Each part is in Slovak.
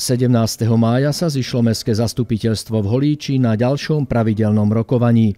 17. mája sa zišlo Mestské zastupiteľstvo v Holíči na ďalšom pravidelnom rokovaní.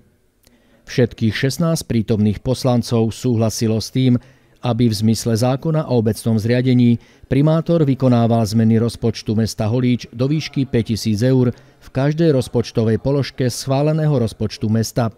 Všetkých 16 prítomných poslancov súhlasilo s tým, aby v zmysle zákona o obecnom zriadení primátor vykonával zmeny rozpočtu mesta Holíč do výšky 5000 eur v každej rozpočtovej položke schváleného rozpočtu mesta.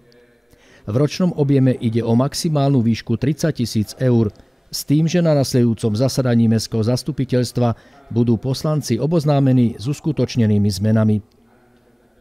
V ročnom objeme ide o maximálnu výšku 30 tisíc eur, s tým, že na nasledujúcom zasadaní Mestského zastupiteľstva budú poslanci oboznámení s uskutočnenými zmenami.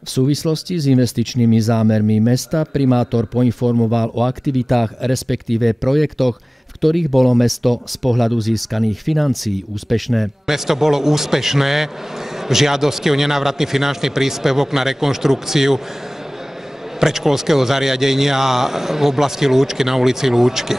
V súvislosti s investičnými zámermi mesta primátor poinformoval o aktivitách, respektíve projektoch, v ktorých bolo mesto z pohľadu získaných financií úspešné. Mesto bolo úspešné v žiadosti o nenávratný finančný príspevok na rekonštrukciu predškolského zariadenia v oblasti Lúčky na ulici Lúčky.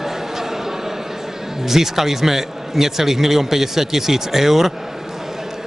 Získali sme necelých 1 50 tisíc eur.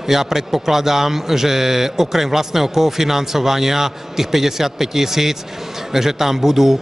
Ja predpokladám, že okrem vlastného kofinancovania tých 55 tisíc, že tam budú e,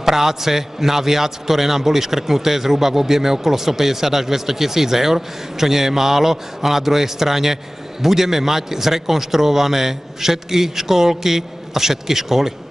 práce naviac, ktoré nám boli škrknuté zhruba v objeme okolo 150 až 200 tisíc eur, čo nie je málo. A na druhej strane budeme mať zrekonštruované všetky škôlky a všetky školy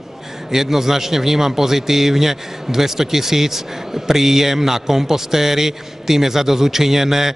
jednoznačne vnímam pozitívne 200 tisíc príjem na kompostéry, tým je zadozučinené e,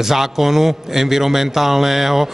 zákonu environmentálneho, e,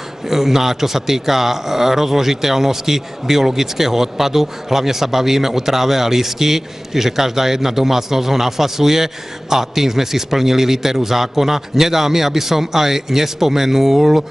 na čo sa týka e, rozložiteľnosti biologického odpadu. Hlavne sa bavíme o tráve a listí, čiže každá jedna domácnosť ho nafasuje a tým sme si splnili literu zákona. Nedá mi, aby som aj nespomenul e,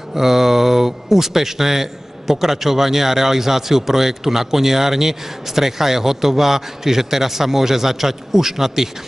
úspešné pokračovanie a realizáciu projektu na koniárni. Strecha je hotová, čiže teraz sa môže začať už na tých e,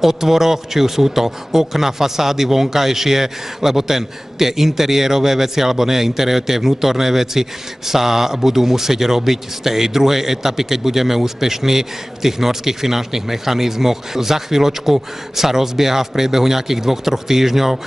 otvoroch, či už sú to okna, fasády vonkajšie, lebo ten, tie interiérové veci, alebo nie interiérové, tie vnútorné veci sa budú musieť robiť z tej druhej etapy, keď budeme úspešní v tých norských finančných mechanizmoch. Za chvíľočku sa rozbieha v priebehu nejakých dvoch, troch týždňov e,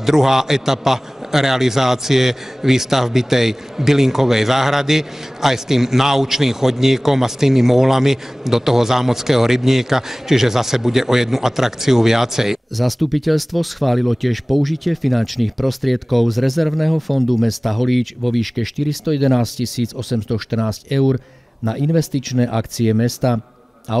druhá etapa realizácie výstavby tej bylinkovej záhrady aj s tým náučným chodníkom a s tými mólami do toho zámockého rybníka, čiže zase bude o jednu atrakciu viacej. Zastupiteľstvo schválilo tiež použitie finančných prostriedkov z rezervného fondu mesta Holíč vo výške 411 814 eur na investičné akcie mesta a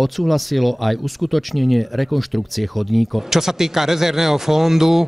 odsúhlasilo aj uskutočnenie rekonštrukcie chodníkov. Čo sa týka rezervného fondu,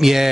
je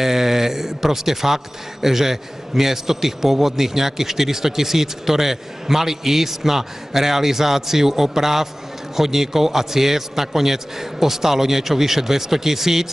proste fakt, že miesto tých pôvodných nejakých 400 tisíc, ktoré mali ísť na realizáciu oprav chodníkov a ciest, nakoniec ostalo niečo vyše 200 tisíc.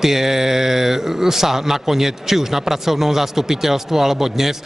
Tie sa nakoniec, či už na pracovnom zastupiteľstvu alebo dnes,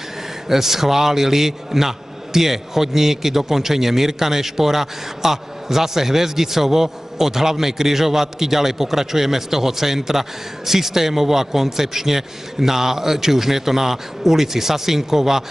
schválili na tie chodníky, dokončenie Mirka Nešpora a zase Hvezdicovo od hlavnej križovatky ďalej pokračujeme z toho centra systémovo a koncepčne, na, či už je to na ulici Sasinkova, e,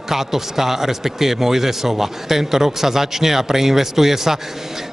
Kátovská, respektíve Mojzesova. Tento rok sa začne a preinvestuje sa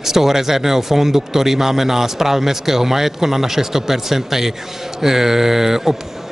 z toho rezervného fondu, ktorý máme na správe mestského majetku na našej 100% e,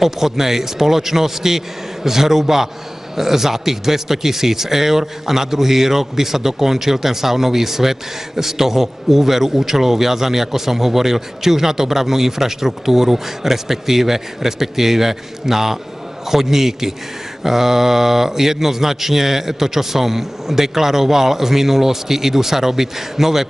obchodnej spoločnosti zhruba za tých 200 tisíc eur a na druhý rok by sa dokončil ten saunový svet z toho úveru účelov viazaný, ako som hovoril, či už na to obravnú infraštruktúru, respektíve, respektíve na chodníky. Eh, jednoznačne to, čo som deklaroval v minulosti, idú sa robiť nové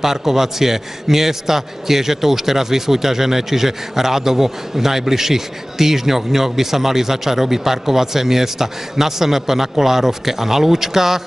parkovacie miesta, tiež je to už teraz vysúťažené, čiže rádovo v najbližších týždňoch, dňoch by sa mali začať robiť parkovacie miesta na SNP, na Kolárovke a na Lúčkách.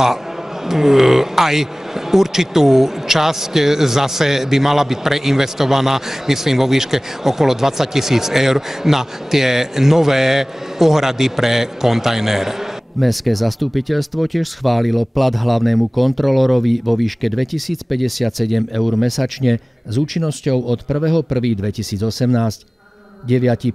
A eh, aj určitú časť zase by mala byť preinvestovaná, myslím vo výške okolo 20 tisíc eur na tie nové ohrady pre kontajner. Mestské zastupiteľstvo tiež schválilo plat hlavnému kontrolorovi vo výške 2057 eur mesačne s účinnosťou od 1.1.2018. Deviati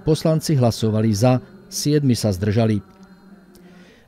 poslanci hlasovali za, siedmi sa zdržali.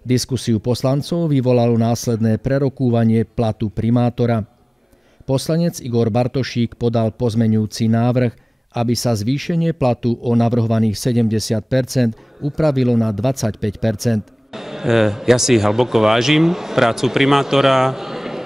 Diskusiu poslancov vyvolalo následné prerokúvanie platu primátora. Poslanec Igor Bartošík podal pozmenujúci návrh, aby sa zvýšenie platu o navrhovaných 70% upravilo na 25 e, Ja si hlboko vážim prácu primátora,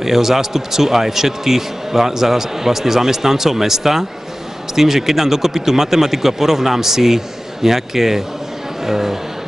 jeho zástupcu a aj všetkých vlastne zamestnancov mesta. S tým, že keď nám dokopy tú matematiku a porovnám si nejaké,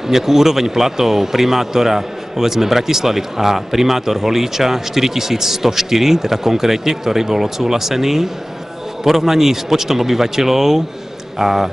nejakú úroveň platov primátora povedzme Bratislavy a primátor Holíča 4104, teda konkrétne, ktorý bol odsúhlasený. V porovnaní s počtom obyvateľov a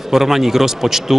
v porovnaní k rozpočtu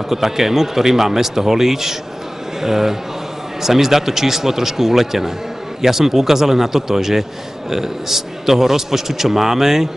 ako takému, ktorý má mesto Holíč, e, sa mi zdá to číslo trošku uletené. Ja som poukázal na toto, že e, z toho rozpočtu, čo máme,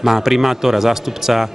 má primátor a zástupca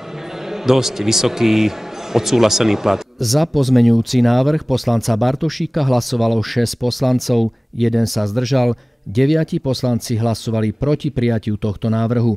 dosť vysoký odsúhlasený plat. Za pozmenujúci návrh poslanca Bartošíka hlasovalo 6 poslancov, jeden sa zdržal, deviati poslanci hlasovali proti prijatiu tohto návrhu.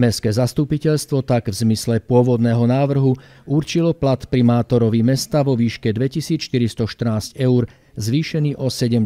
Mestské zastupiteľstvo tak v zmysle pôvodného návrhu určilo plat primátorovi mesta vo výške 2414 eur, zvýšený o 70%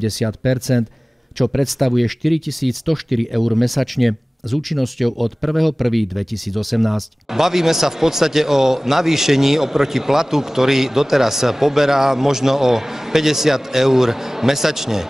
čo predstavuje 4104 eur mesačne s účinnosťou od 1.1.2018. Bavíme sa v podstate o navýšení oproti platu, ktorý doteraz poberá možno o 50 eur mesačne.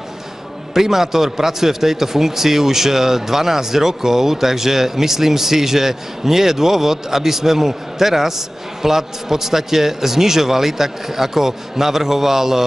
Primátor pracuje v tejto funkcii už 12 e, rokov, takže myslím si, že nie je dôvod, aby sme mu teraz plat v podstate znižovali, tak ako navrhoval e,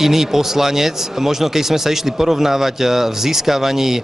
iný poslanec. Možno keď sme sa išli porovnávať e, v získavaní, e,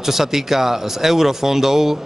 čo sa týka z eurofondov,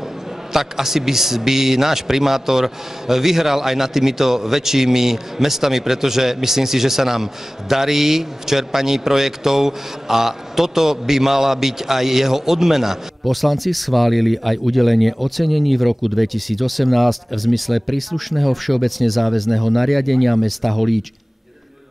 tak asi by, by náš primátor vyhral aj nad týmito väčšími mestami, pretože myslím si, že sa nám darí v čerpaní projektov a toto by mala byť aj jeho odmena. Poslanci schválili aj udelenie ocenení v roku 2018 v zmysle príslušného všeobecne záväzného nariadenia mesta Holíč.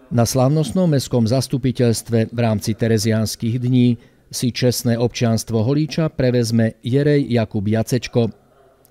Na slavnostnom mestskom zastupiteľstve v rámci Tereziánskych dní si čestné občianstvo Holíča prevezme Jerej Jakub Jacečko.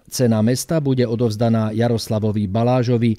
Cena mesta bude odovzdaná Jaroslavovi Balážovi.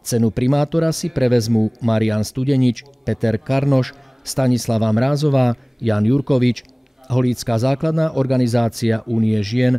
Cenu primátora si prevezmú Marian Studenič, Peter Karnoš, Stanislava Mrázová, Jan Jurkovič, Holícká základná organizácia Únie žien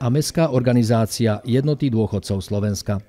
a Mestská organizácia Jednoty dôchodcov Slovenska.